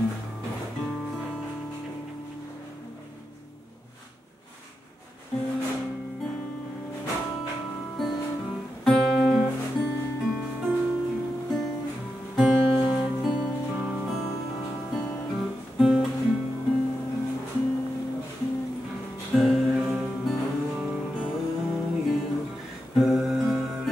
Mm.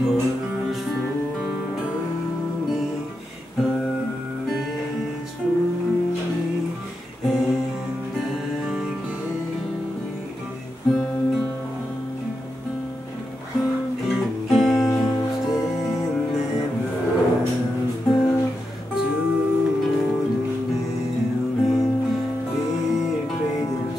Yours